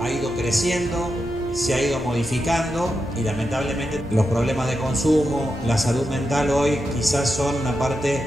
ha ido creciendo, se ha ido modificando y lamentablemente los problemas de consumo, la salud mental hoy quizás son una parte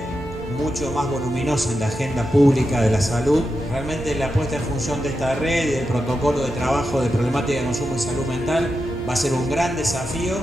mucho más voluminosa en la agenda pública de la salud. Realmente la puesta en función de esta red y del protocolo de trabajo de problemática de consumo y salud mental va a ser un gran desafío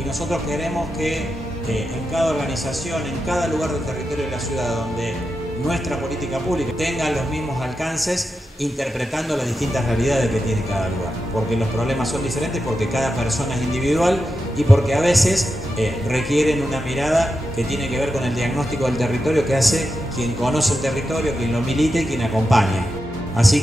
y nosotros queremos que eh, en cada organización, en cada lugar del territorio de la ciudad donde nuestra política pública tenga los mismos alcances interpretando las distintas realidades que tiene cada lugar. Porque los problemas son diferentes, porque cada persona es individual y porque a veces eh, requieren una mirada que tiene que ver con el diagnóstico del territorio que hace quien conoce el territorio, quien lo milita y quien acompaña. Así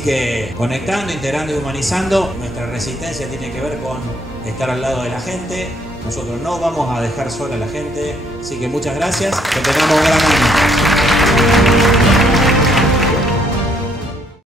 que conectando, integrando y humanizando, nuestra resistencia tiene que ver con estar al lado de la gente. Nosotros no vamos a dejar sola a la gente. Así que muchas gracias. Que tengamos un gran año.